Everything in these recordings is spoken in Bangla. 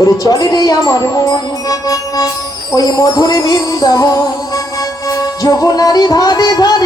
ওরে চলে রে আমার মন ওই মধুর বৃন্দাবন। যমুনারি ধারে ধারে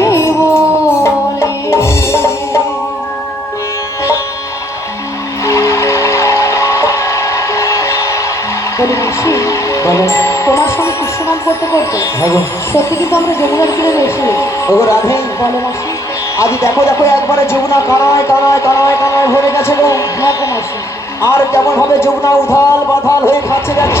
কেমন ভাবে যমুনা উধাল বাধাল হয়ে খাচ্ছে দেখছ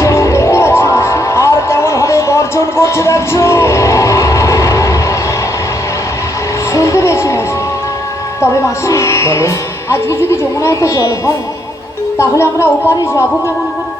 আর কেমন ভাবে গর্জন করছে দেখছ শুনতে পেয়েছি মাসি। তবে মাসি বলো। আজকে যদি যমুনায় তো জল হয় তাহলে আমরা ওপারে যাব কেমন করে?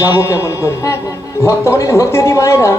যাব কেমন করে? হ্যাঁ, ভক্তবাণীর ভক্তি যদি মানে না?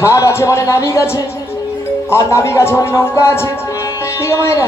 ঘাট আছে মানে নাবিক আছে আর নাবিক আছে মানে নৌকা আছে। ঠিক আছে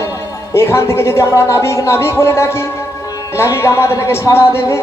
এখান থেকে যদি আমরা নাবিক নাবিক বলে ডাকি নাবিক নাকি সাড়া দেবে?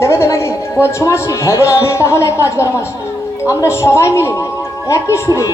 দেবে তো নাকি? বলছো মাসি হ্যাঁ গো নাবিক তাহলে এক কাজ করো মাসি আমরা সবাই মিলে একই সুরে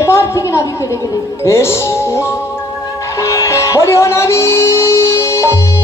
এবার থেকে নাবিককে ডেকে দেবে। বেশ। বলি ও নাবিক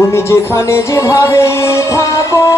তুমি যেখানে যেভাবে থাকো।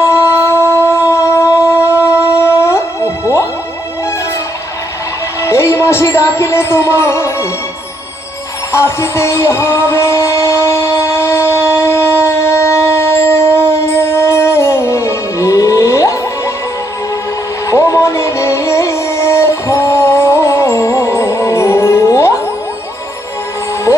এই মাসে ডাকিলে তোমার আসিতেই হবে।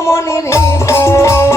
ও মনে রেখো ও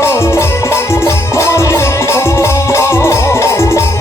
মনে রেখো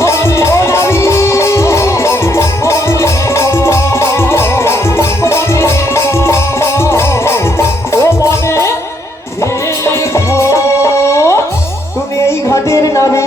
ও নারী। ও মনে তুমি এই ঘাটের নামে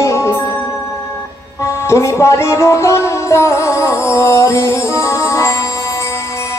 তুমি পারি দোকানদারি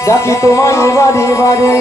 ডাকি বাড়ি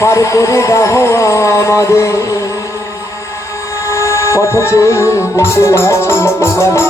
পার করে দাও আমাদের। পথ চেয়ে বসে আছি তোমার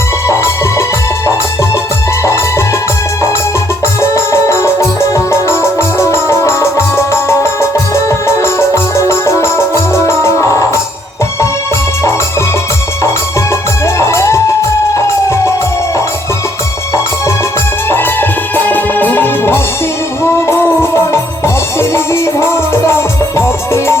ভক্তির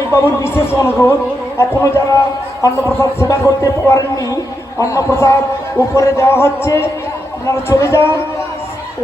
মালিকবাবুর বিশেষ অনুরোধ এখনও যারা অন্নপ্রসাদ সেবা করতে পারেননি অন্নপ্রসাদ উপরে দেওয়া হচ্ছে আপনারা চলে যান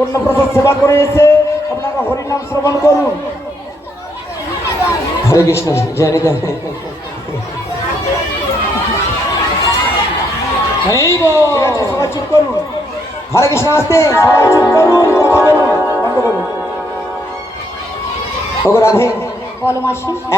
অন্নপ্রসাদ সেবা করে এসে আপনারা হরিনাম শ্রবণ করুন। হরে কৃষ্ণ আছে সবাই চুপ করুন। হরে কৃষ্ণ আসতে। সবাই চুপ করুন কথা বলুন বন্ধ করুন। ওগো রাধে।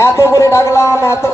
এত করে ডাকলাম এত।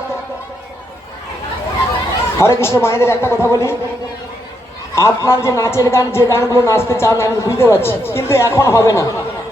হরে কৃষ্ণ মায়েদের একটা কথা বলি। আপনার যে নাচের গান যে গানগুলো নাচতে চান আমি বুঝতে পারছি কিন্তু এখন হবে না।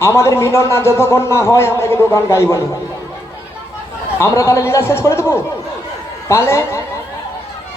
আমাদের মিলন না যতক্ষণ না হয় আমরা কিন্তু গান গাইব না। আমরা তাহলে লীলা শেষ করে দেবো? তাহলে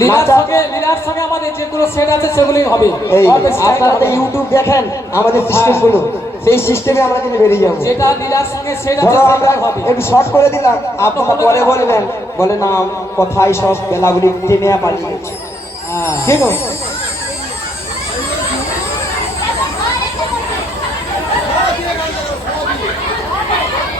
লীলার সঙ্গে লীলার সঙ্গে আমাদের যেগুলো সেট আছে সেগুলোই হবে। আপনারা। ইউটিউব দেখেন আমাদের সিস্টেমগুলো সেই সিস্টেমে আমরা কিন্তু বেরিয়ে যাব। যেটা লীলার সঙ্গে সেট ধরো আমরা একটু শর্ট করে দিলাম আপনারা পরে বলবেন বলে না কথাই সব বেলাগুলি টেনে পালিয়ে গেছে। হ্যাঁ। ঠিক আছে?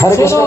হরে কৃষ্ণ।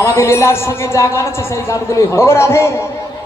আমাদের লীলার সঙ্গে যা গান আছে সেই গানগুলোই হবে। রাধে।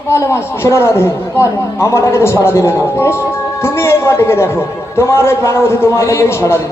বলো শোনো রাধে। বলো। আমার আগে তো সারা দিবে না। তুমি এই মাটিকে দেখো। তোমার ওই প্রাণবধূ তোমার লেগেই সারা দিন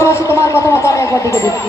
মাসি তোমার কথা মতো আমি একবার দিকে দিচ্ছি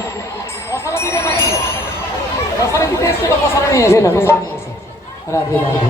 রাধে দিবে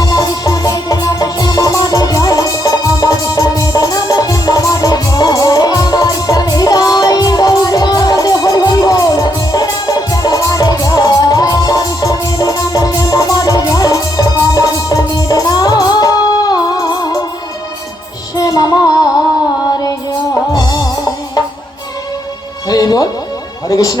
হরে কৃষ্ণ।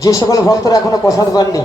যে সকল ভক্তরা এখনও প্রসাদ পাননি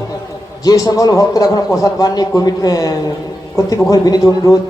যে সকল ভক্তরা এখনও প্রসাদ পাননি কমিটি কর্তৃপক্ষের বিনীত অনুরোধ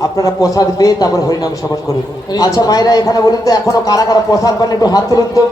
আপনারা প্রসাদ পেয়ে তারপর হরিনাম শপথ করুন। আচ্ছা মায়েরা এখানে বলুন তো এখনও কারা কারা প্রসাদ পাননি একটু হাত তুলুন তো।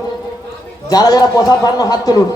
যারা যারা প্রসাদ পান না, হাত তুলুন।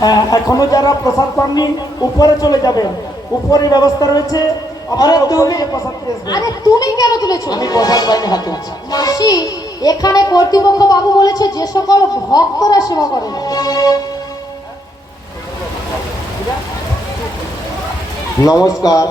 হ্যাঁ, এখনও যারা প্রসাদ পাননি উপরে চলে যাবেন। উপরে ব্যবস্থা রয়েছে আরে তুমি- প্রসাদ আরে তুমি কেন তুলেছো? আমি প্রসাদ পাইনি হাত তুলছি। মাসি এখানে কর্তৃপক্ষ বাবু বলেছে যে সকল ভক্তরা সেবা করে নমস্কার।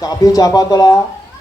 চাপি চাপাতলা,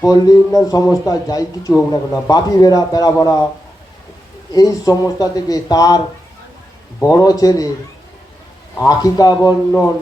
পল্লী উন্নয়ন সংস্থা, যাই কিছু হোক না কেন, বাপি বেড়া, বেড়াবড়া, এই সংস্থা থেকে তার বড় ছেলে আকিকা বর্ণন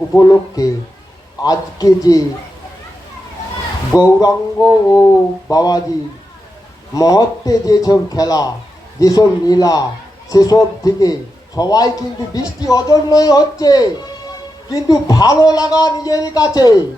উপলক্ষে আজকে যে গৌরাঙ্গ ও বাবাজি মহত্বে যেসব খেলা, যেসব লীলা, সেসব থেকে সবাই কিন্তু বৃষ্টি অজন্যই হচ্ছে। কিন্তু ভালো লাগা নিজের কাছে,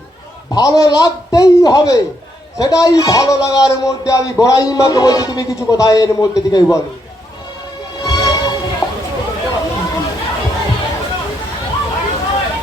ভালো লাগতেই হবে। সেটাই ভালো লাগার মধ্যে আমি বড়াইমাকে বলছি, তুমি কিছু কথা এর মধ্যে থেকেই বলো।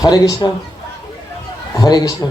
হরে কৃষ্ণ হরে কৃষ্ণ।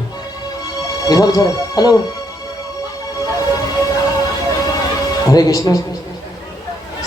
হ্যালো। হরে কৃষ্ণ।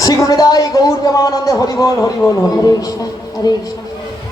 শ্রীগুরুদাই গৌর প্রেমানন্দে হরিবল হরিবল হরে কৃষ্ণ হরে কৃষ্ণ।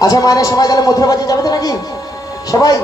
আচ্ছা মানে সবাই তাহলে মধ্যে বাজে যাবে তো নাকি? সবাই?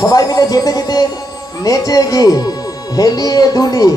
সবাই মিলে যেতে যেতে নেচে গিয়ে হেলিয়ে দুলিয়ে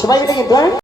সবাই মিলে কিন্তু হ্যাঁ?